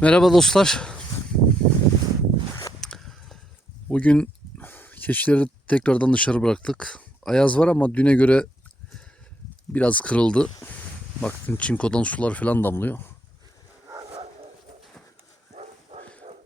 Merhaba dostlar. Bugün keçileri tekrardan dışarı bıraktık. Ayaz var ama düne göre biraz kırıldı. Baktım çinkodan sular falan damlıyor.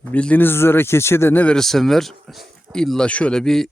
Bildiğiniz üzere keçiye de ne verirsen ver illa şöyle bir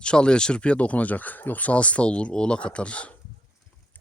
çalıya çırpıya dokunacak. Yoksa hasta olur, oğlak atar.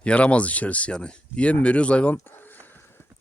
Yaramaz içerisi yani. Yem veriyoruz hayvan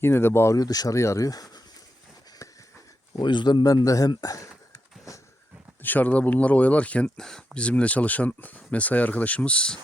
Yine de bağırıyor dışarıya arıyor. O yüzden ben de hem dışarıda bunları oyalarken bizimle çalışan mesai arkadaşımız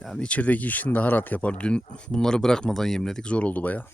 yani içerideki işini daha rahat yapar. Dün bunları bırakmadan yemledik. Zor oldu baya.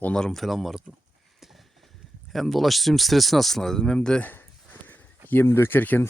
Onarım falan vardı. Hem dolaştırayım stresini aslında dedim. Hem de yem dökerken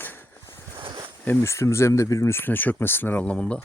hem üstümüze hem de birbirinin üstüne çökmesinler anlamında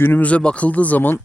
günümüze bakıldığı zaman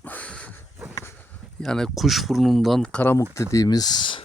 yani kuş burnundan karamuk dediğimiz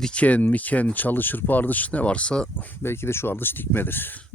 diken, miken, çalı çırpı ardıç ne varsa belki de şu ardıç dikmedir.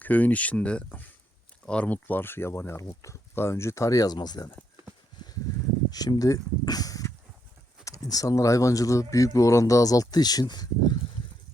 Köyün içinde armut var, yabani armut. Daha önce tarih yazmaz yani. Şimdi insanlar hayvancılığı büyük bir oranda azalttığı için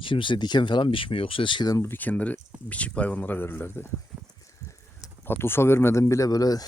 kimse diken falan biçmiyor. Yoksa eskiden bu dikenleri biçip hayvanlara verirlerdi. Patosa vermeden bile böyle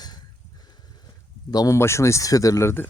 damın başına istif ederlerdi.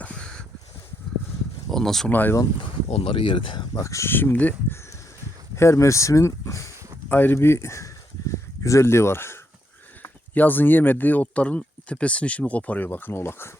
Ondan sonra hayvan onları yerdi. Bak şimdi her mevsimin ayrı bir güzelliği var. Yazın yemediği otların tepesini şimdi koparıyor bakın oğlak.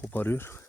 Koparıyor.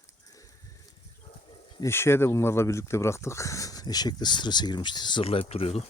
Eşeğe de bunlarla birlikte bıraktık. Eşek de strese girmişti. Zırlayıp duruyordu.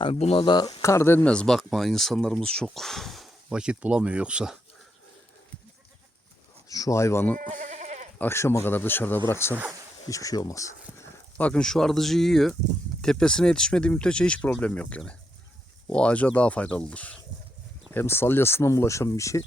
Yani buna da kar denmez. Bakma insanlarımız çok vakit bulamıyor yoksa. Şu hayvanı akşama kadar dışarıda bıraksam hiçbir şey olmaz. Bakın şu ardıcı yiyor. Tepesine yetişmediği müddetçe hiç problem yok yani. O ağaca daha faydalıdır. Hem salyasından bulaşan bir şey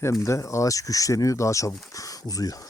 hem de ağaç güçleniyor daha çabuk uzuyor.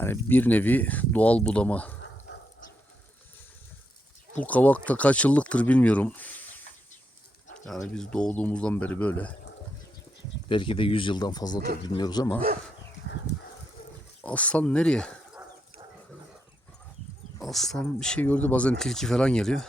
Yani bir nevi doğal budama. Bu kavakta kaç yıllıktır bilmiyorum. Yani biz doğduğumuzdan beri böyle. Belki de 100 yıldan fazladır bilmiyoruz ama aslan nereye? Aslan bir şey gördü bazen tilki falan geliyor.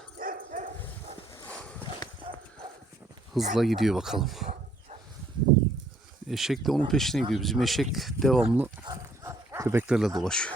Hızla gidiyor bakalım. Eşek de onun peşine gidiyor. Bizim eşek devamlı köpeklerle dolaşıyor.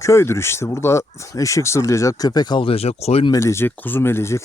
Köydür işte. Burada eşek zırlayacak, köpek havlayacak, koyun meleyecek, kuzu meleyecek.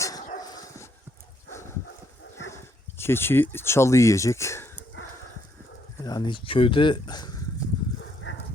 Keçi çalı yiyecek. Yani köyde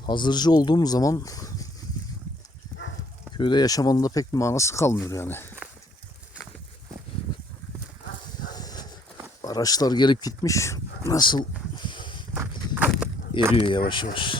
hazırcı olduğum zaman köyde yaşamanın da pek bir manası kalmıyor yani. Araçlar gelip gitmiş. Nasıl eriyor yavaş yavaş.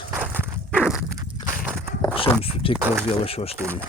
Akşamüstü tekrar yavaş yavaş doluyor.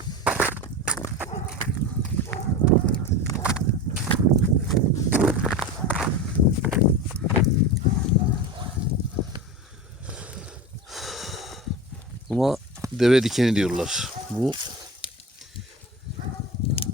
Buna deve dikeni diyorlar. Bu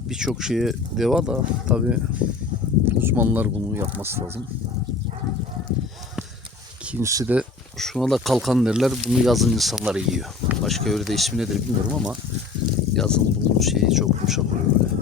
birçok şeye deva da tabi uzmanlar bunu yapması lazım. İkincisi de şuna da kalkan derler. Bunu yazın insanlar yiyor. Başka öyle de ismi nedir bilmiyorum ama yazın bunun şeyi çok yumuşak oluyor böyle.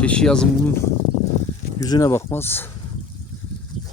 Keşi yazın bunun yüzüne bakmaz.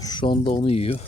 Şu anda onu yiyor.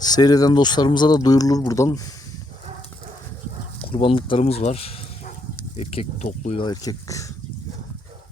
Seyreden dostlarımıza da duyurulur buradan. Kurbanlıklarımız var. Erkek topluyla erkek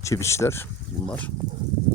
çebiçler bunlar.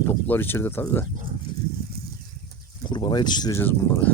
Toplar içeride tabii de kurbana yetiştireceğiz bunları.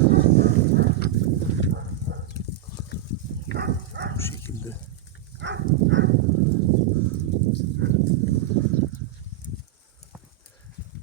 Bu şekilde.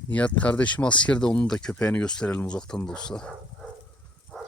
Nihat kardeşim askerde onun da köpeğini gösterelim uzaktan da olsa.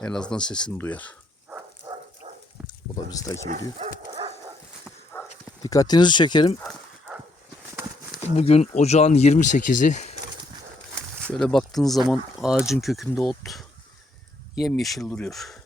En azından sesini duyar. O da bizi takip ediyor. Dikkatinizi çekerim. Bugün ocağın 28'i. Şöyle baktığınız zaman ağacın kökünde ot yemyeşil duruyor.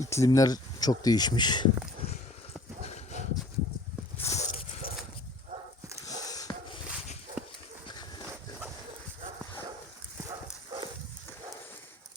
İklimler çok değişmiş.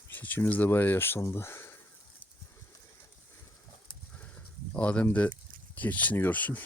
Keçimiz de bayağı yaşlandı. Adem de keçisini görsün.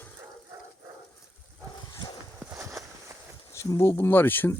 Şimdi bu bunlar için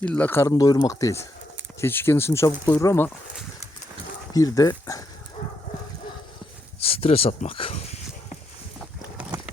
illa karın doyurmak değil. Keçi kendisini çabuk doyurur ama bir de stres atmak.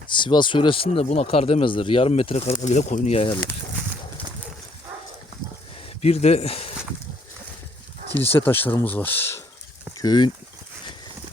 Sivas söylesinde buna kar demezler. Yarım metre karda bile koyunu yayarlar. Bir de kilise taşlarımız var. Köyün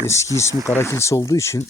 eski ismi Kara Kilise olduğu için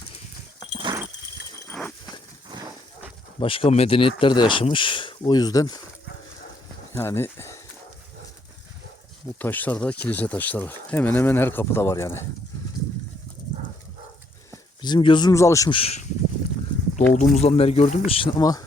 başka medeniyetler de yaşamış. O yüzden yani bu taşlar da kilise taşları. Hemen hemen her kapıda var yani. Bizim gözümüz alışmış. Doğduğumuzdan beri gördüğümüz için ama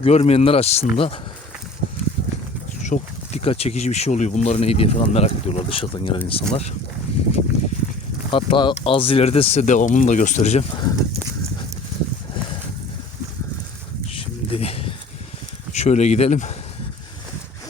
görmeyenler açısından çok dikkat çekici bir şey oluyor. Bunların ne diye falan merak ediyorlar dışarıdan gelen insanlar. Hatta az ileride size devamını da göstereceğim. Şimdi şöyle gidelim.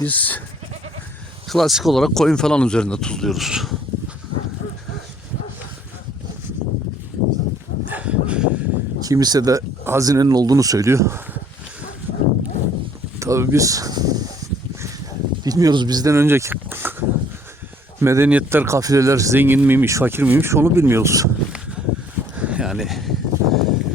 Biz klasik olarak koyun falan üzerinde tuzluyoruz. Kimisi de hazinenin olduğunu söylüyor. Tabii biz bilmiyoruz bizden önceki medeniyetler, kafileler zengin miymiş, fakir miymiş onu bilmiyoruz. Yani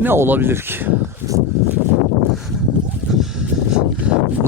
ne olabilir ki?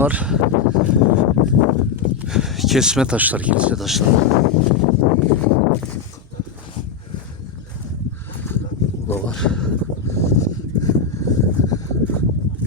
Bunlar kesme taşlar, kilise taşları. Bu da var.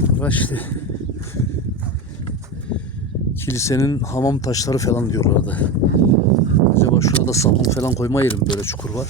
Bunlar işte kilisenin hamam taşları falan diyorlardı. Acaba şurada sabun falan koyma böyle çukur var?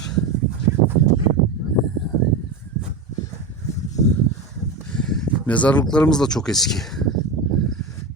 Mezarlıklarımız da çok eski.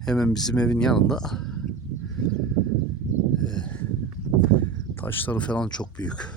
Hemen bizim evin yanında. Ee, Taşları falan çok büyük.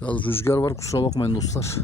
Biraz rüzgar var kusura bakmayın dostlar.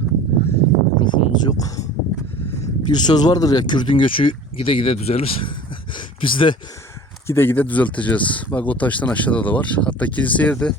Mikrofonumuz yok. Bir söz vardır ya Kürdün göçü gide gide düzelir. Biz de gide gide düzelteceğiz. Bak o taştan aşağıda da var. Hatta kilise yerde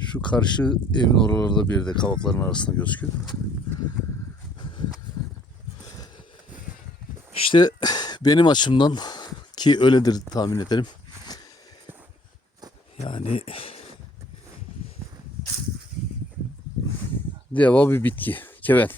şu karşı evin oralarda bir de kavakların arasında gözüküyor. İşte benim açımdan ki öyledir tahmin ederim. Yani deva bir bitki. Keven.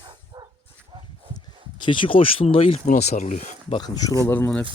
Keçi koştuğunda ilk buna sarılıyor. Bakın şuralarından hep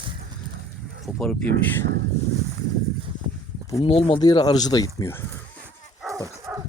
koparıp yemiş. Bunun olmadığı yere arıcı da gitmiyor. Bak.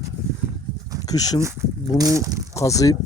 Kışın bunu kazıyıp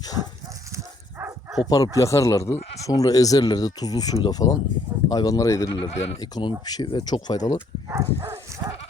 koparıp yakarlardı. Sonra ezerlerdi tuzlu suyla falan. Hayvanlara yedirirlerdi yani ekonomik bir şey ve çok faydalı.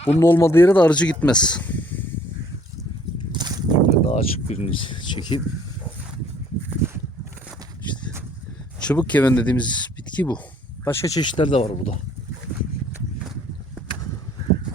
Bunun olmadığı yere de arıcı gitmez. Şöyle daha açık birini çekeyim. İşte çubuk keven dediğimiz bitki bu. Başka çeşitler de var burada.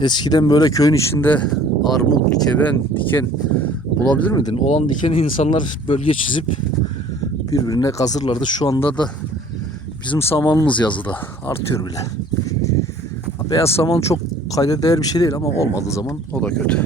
Eskiden böyle köyün içinde armut, keven, diken bulabilir miydin? Olan dikeni insanlar bölge çizip birbirine kazırlardı. Şu anda da bizim samanımız yazıda artıyor bile. Beyaz saman çok kayda değer bir şey değil ama olmadığı zaman o da kötü.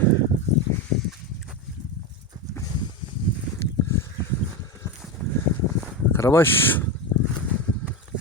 Karabaş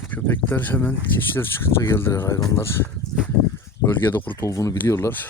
köpekler hemen keçiler çıkınca geldiler hayvanlar. Bölgede kurt olduğunu biliyorlar.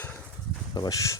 Karabaş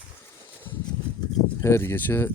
her gece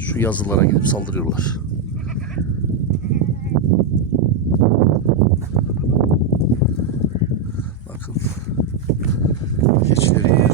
şu yazılara gidip saldırıyorlar. Bakın. Keçileri yer.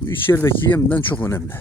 Bu içerideki yemden çok önemli.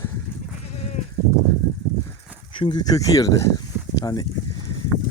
Çünkü kökü yerde. Hani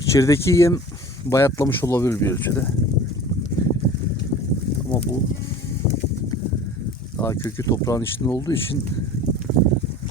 içerideki yem bayatlamış olabilir bir ölçüde. Ama bu daha kökü toprağın içinde olduğu için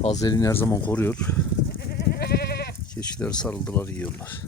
tazeliğini her zaman koruyor. Keçiler sarıldılar yiyorlar.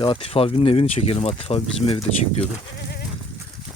Ya Atif abinin evini çekelim. Atif abi bizim evi de çekiyordu.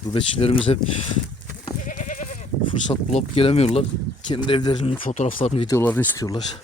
Gurbetçilerimiz hep fırsat bulup gelemiyorlar. Kendi evlerinin fotoğraflarını, videolarını istiyorlar.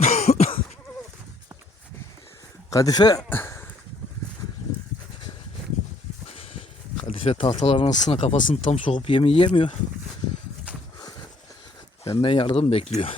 Kadife Kadife tahtaların arasına kafasını tam sokup yemeği yemiyor. Benden yardım bekliyor.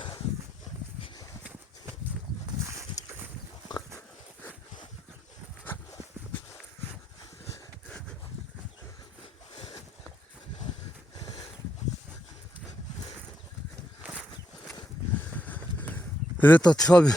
Evet Atif abi.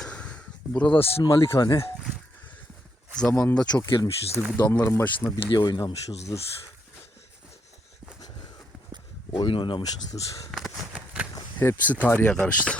Burada sizin malikane. Zamanında çok gelmişizdir. Bu damların başında bilye oynamışızdır. Oyun oynamışızdır. Hepsi tarihe karıştı.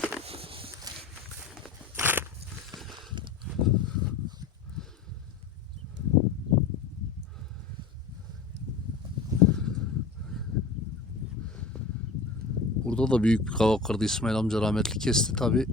Burada da büyük bir kavak vardı. İsmail amca rahmetli kesti tabi.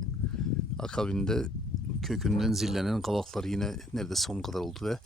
Akabinde kökünden zillenen kavaklar yine neredeyse onun kadar oldu ve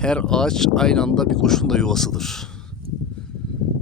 her ağaç aynı anda bir kuşun da yuvasıdır.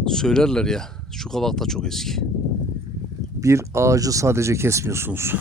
Söylerler ya şu kavak da çok eski. Bir ağacı sadece kesmiyorsunuz.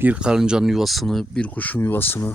Bir karıncanın yuvasını, bir kuşun yuvasını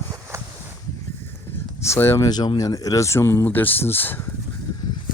sayamayacağım yani erozyon mu dersiniz.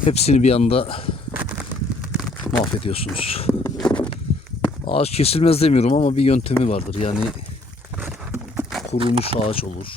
Hepsini bir anda mahvediyorsunuz. Ağaç kesilmez demiyorum ama bir yöntemi vardır. Yani kurumuş ağaç olur.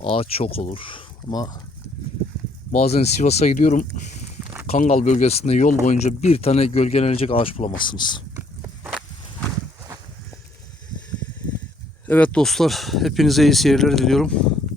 Ağaç çok olur. Ama bazen Sivas'a gidiyorum. Kangal bölgesinde yol boyunca bir tane gölgelenecek ağaç bulamazsınız. Evet dostlar, hepinize iyi seyirler diliyorum.